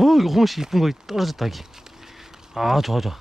어 이거 홍시 이쁜 거 떨어졌다 이게. 아 좋아 좋아.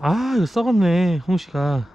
아 이거 썩었네 홍시가.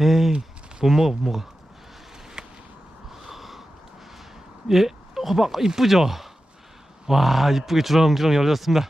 에이 못 먹어 못 먹어. 예 호박 이쁘죠? 와 이쁘게 주렁주렁 열렸습니다.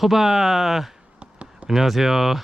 호박. 안녕하세요.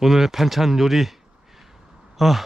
오늘 반찬 요리. 아,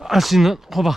할수 있는 호박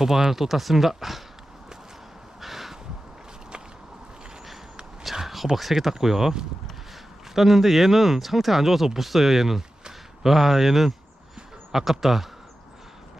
호박 하나 또 땄습니다. 자 호박 3개 땄고요. 땄는데 얘는 상태가 안 좋아서 못 써요 얘는. 와 얘는 아깝다.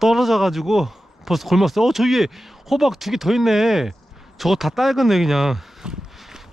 떨어져 가지고 벌써 골랐어 어 저 위에 호박 두 개 더 있네. 저거 다 딸겠네 그냥.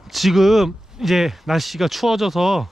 지금 이제 날씨가 추워져서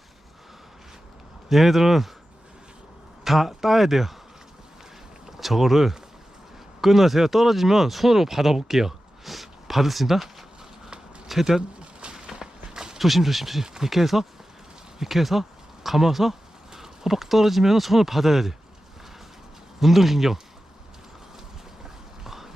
얘네들은 다 따야 돼요. 저거를 끊으세요. 떨어지면 손으로 받아볼게요. 받을 수 있나? 최대한 조심 조심 조심. 이렇게 해서 이렇게 해서 감아서 호박 떨어지면 손을 받아야 돼. 운동신경.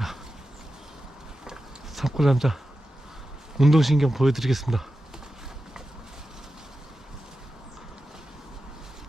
야, 산골 남자. 운동신경 보여드리겠습니다.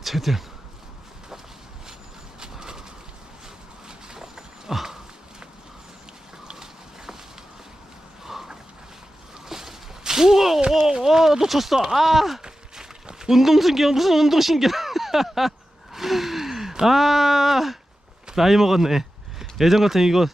최대한 우와, 우와, 우와, 놓쳤어. 아, 운동신경 무슨 운동신경? 아, 나이 먹었네. 예전 같은 이거,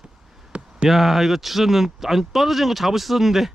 야, 이거 주셨는 안 떨어지는 거 잡으셨었는데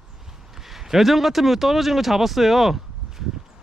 예전 같으면 떨어지는 거 잡았어요.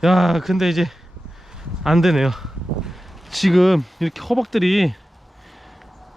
야, 근데 이제 안 되네요. 지금 이렇게 허벅들이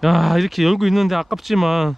야 이렇게 열고 있는데 아깝지만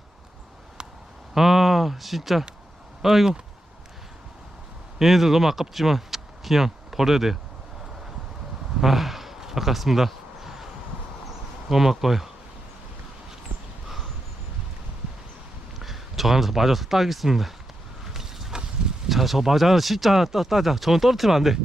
아 진짜 아이고 얘네들 너무 아깝지만 그냥 버려야 돼요. 아 아깝습니다. 너무 아까워요. 저 하나 더 맞아서 따겠습니다. 자 저 맞아 진짜 따, 따자. 저건 떨어뜨리면 안돼.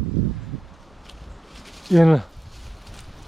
얘는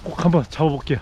꼭 한번 잡아볼게요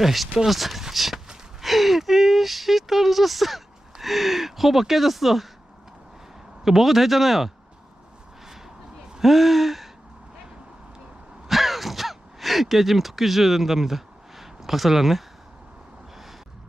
에이씨 떨어졌어 씨. 에이씨 떨어졌어. 호박 깨졌어. 먹어도 되잖아요. 깨지면 토끼 줘야 된답니다. 박살났네.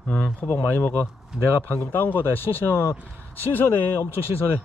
음, 호박 많이 먹어. 내가 방금 따온 거다. 신선 신선해. 엄청 신선해.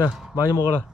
야 많이 먹어라.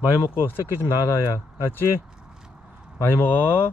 많이 먹고 새끼 좀 낳아라 야. 알았지? 많이 먹어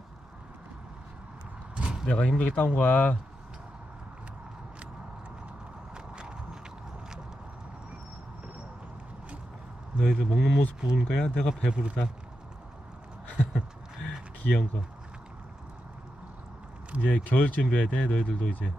내가 힘들게 따온 거야. 너희들 먹는 모습 보니까 야 내가 배부르다. 귀여운 거. 이제 겨울 준비해야 돼 너희들도 이제.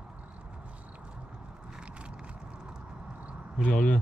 우리 얼른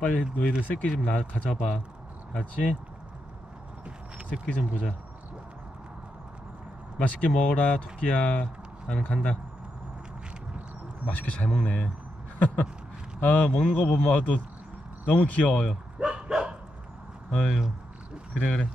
빨리 너희들 새끼 좀 나 가져봐. 알았지? 새끼 좀 보자. 맛있게 먹어라 토끼야. 나는 간다. 맛있게 잘 먹네. 아 먹는 거 보면 또 너무 귀여워요. 아유 그래 그래.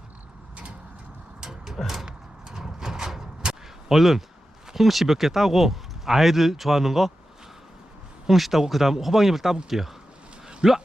얼른 홍시 몇 개 따고 아이들 좋아하는 거 홍시 따고 그 다음 호박잎을 따볼게요. 일로와!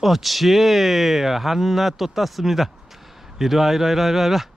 어치 하나 또 땄습니다. 이리와 이리와 이리와 이리와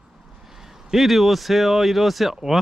이리 오세요 이리 오세요. 와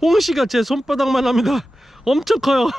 홍시가 제 손바닥만 합니다 엄청 커요.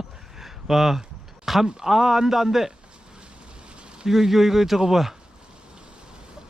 와감아 안돼 안돼. 이거 이거 이거 저거 뭐야?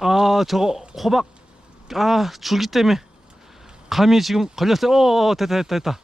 아 저거 호박. 아 줄기 때문에 감이 지금 걸렸어요. 어 어, 됐다 됐다 됐다.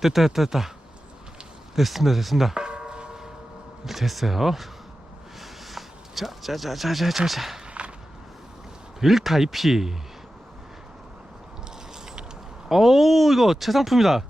됐다 됐다 됐다. 됐습니다 됐습니다. 됐어요. 자자자자자자자 1타 2피. 어우 이거 최상품이다.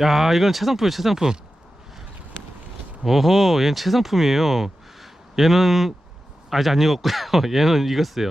야 이건 최상품이야 최상품. 오호 얘는 최상품이에요. 얘는 아직 안 익었고요. 얘는 익었어요.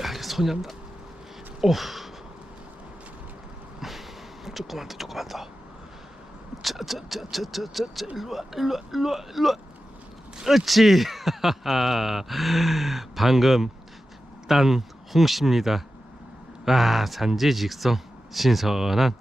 야 손이 안다 오. 조금만 더 조금만 더. 자자자자자자 일로와 일로와 일로와 일로와 그렇지 방금 딴 홍시입니다. 아 산지 직성 신선한.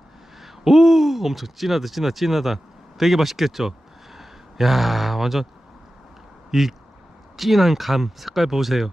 오 엄청 진하다 진하 진하다. 되게 맛있겠죠? 야 완전 이 진한 감 색깔 보세요.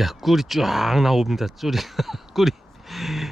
야 꿀이 쫙 나옵니다 꿀이. 꿀이.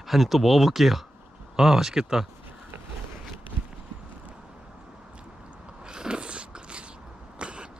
한 입 또 먹어볼게요. 아 맛있겠다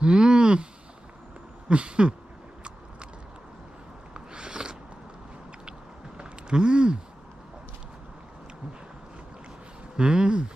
음 음. 음.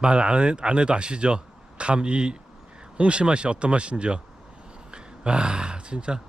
말 안 안 해도 아시죠? 감 이 홍시 맛이 어떤 맛인지요? 아, 진짜.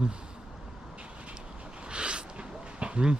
음. 음.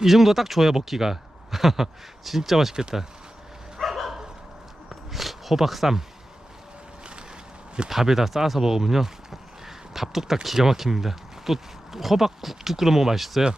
이 정도 딱 좋아요, 먹기가. 진짜 맛있겠다. 호박쌈. 이 밥에다 싸서 먹으면요. 밥 뚝딱 기가 막힙니다. 또 호박국도 끓여 먹으면 맛있어요.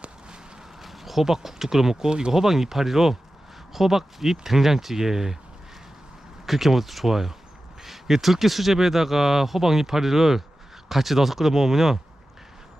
호박국도 끓여 먹고 이거 호박 이파리로 호박잎 된장찌개 그렇게 먹어도 좋아요. 이게 들깨 수제비에다가 호박 이파리를 같이 넣어서 끓여 먹으면요.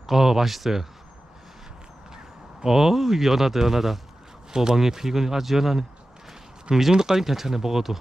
어 맛있어요. 어 이게 연하다 연하다. 호박잎이 이건 아주 연하네. 음, 이 정도까지 괜찮네 먹어도.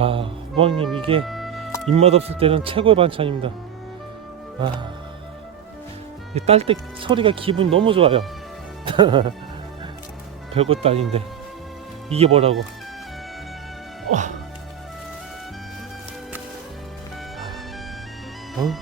아, 호박님 이게 입맛 없을 때는 최고의 반찬입니다. 아, 딸때 소리가 기분 너무 좋아요. 별것도 아닌데 이게 뭐라고? 어. 어?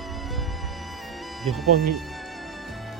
이게 호박이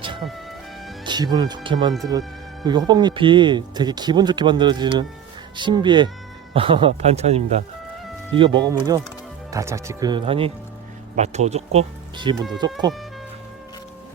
참 기분을 좋게 만들어. 이 호박잎이 되게 기분 좋게 만들어지는 신비의 반찬입니다. 이거 먹으면요 달짝지근하니 맛도 좋고 기분도 좋고.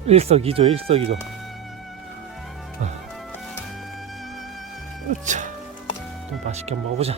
일석이조 일석이조. 아. 으차. 좀 맛있게 먹어보자.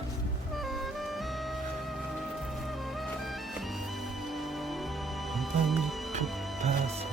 한방잎 따서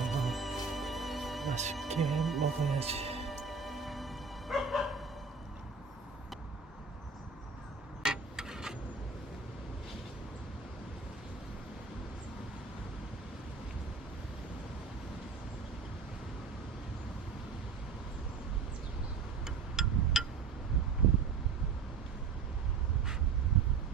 맛있게 먹어야지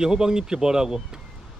이게 호박잎이 뭐라고.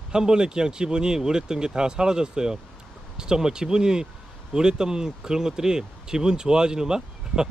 한 번에 그냥 기분이 우울했던 게 다 사라졌어요. 정말 기분이 우울했던 그런 것들이 기분 좋아지는 맛?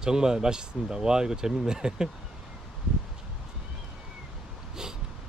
정말 맛있습니다. 와 이거 재밌네.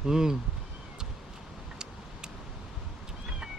음.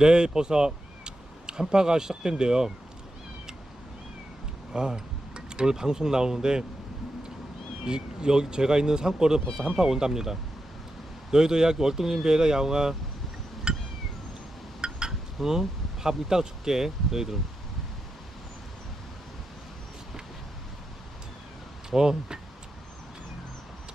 내일 벌써 한파가 시작된대요. 아 오늘 방송 나오는데 이, 여기 제가 있는 산골은 벌써 한파가 온답니다 너희도 약 월동님 배에다 야옹아 응? 밥 이따가 줄게 너희들은 어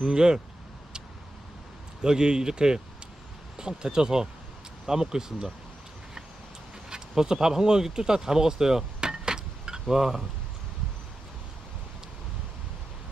이게 여기 이렇게 푹 데쳐서 따먹고 있습니다. 벌써 밥 한 공기 뚝딱 다 먹었어요. 와.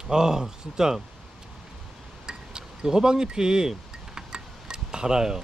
아, 진짜. 그 호박잎이 달아요.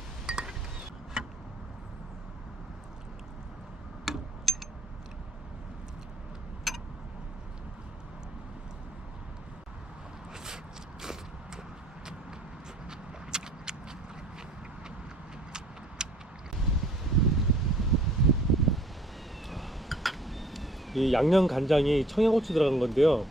이 양념 간장이 청양고추 들어간 건데요.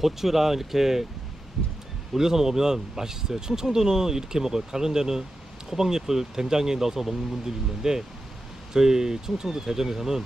고추랑 이렇게 올려서 먹으면 맛있어요. 충청도는 이렇게 먹어요. 다른 데는 호박잎을 된장에 넣어서 먹는 분들이 있는데 저희 충청도 대전에서는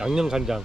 양념 간장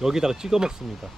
여기다가 찍어 먹습니다.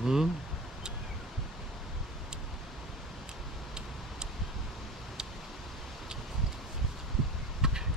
음.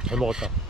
잘 먹었다.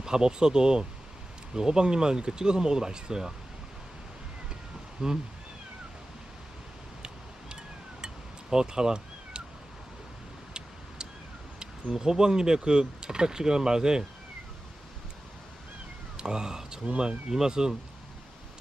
밥 없어도 이 호박잎만 이렇게 찍어서 먹어도 맛있어요. 음. 어 달아. 음, 호박잎의 그 잡닥지근한 맛에 아 정말 이 맛은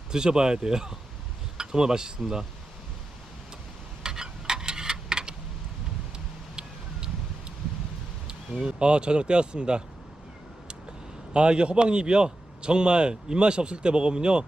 드셔봐야 돼요. 정말 맛있습니다. 음, 아 저녁 때였습니다. 아 이게 호박잎이요? 정말 입맛이 없을 때 먹으면요.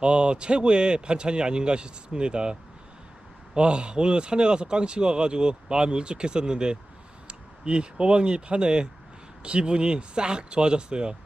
어, 최고의 반찬이 아닌가 싶습니다. 와 오늘 산에 가서 깡치고 와가지고 마음이 울적했었는데 이 호박잎 하나에 기분이 싹 좋아졌어요.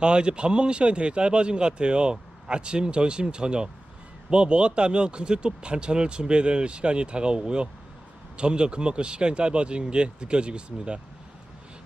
아 이제 밥 먹는 시간이 되게 짧아진 것 같아요. 아침 점심 저녁. 뭐 먹었다면 금세 또 반찬을 준비해야 될 시간이 다가오고요. 점점 그만큼 시간이 짧아진 게 느껴지고 있습니다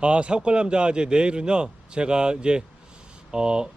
아 사고팔 남자 이제 내일은요 제가 이제 어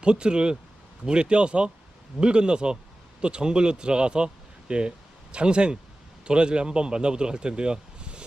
보트를 물에 띄어서 물 건너서 또 정글로 들어가서 이제 장생 도라지를 한번 만나보도록 할 텐데요.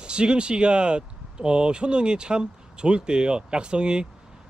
지금 시기가 어 효능이 참 좋을 때예요. 약성이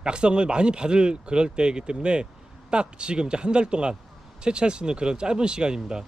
약성을 많이 받을 그럴 때이기 때문에 딱 지금 이제 한 달 동안 채취할 수 있는 그런 짧은 시간입니다.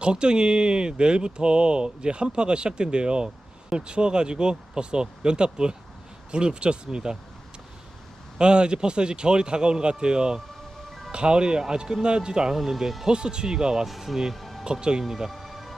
걱정이 내일부터 이제 한파가 시작된대요 추워가지고 벌써 연탄불 불을 붙였습니다. 아 이제 벌써 이제 겨울이 다가오는 것 같아요. 가을이 아직 끝나지도 않았는데 벌써 추위가 왔으니 걱정입니다.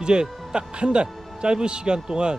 이제 딱 한 달 짧은 시간 동안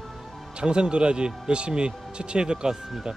장생도라지 열심히 채취해야 될 것 같습니다.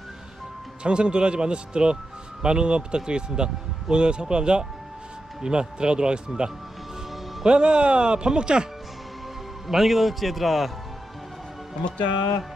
장생도라지 만들 수 있도록 많은 응원 부탁드리겠습니다. 오늘 상포남자 이만 들어가도록 하겠습니다. 고양아 밥 먹자. 많이 기다렸지 얘들아. 밥 먹자.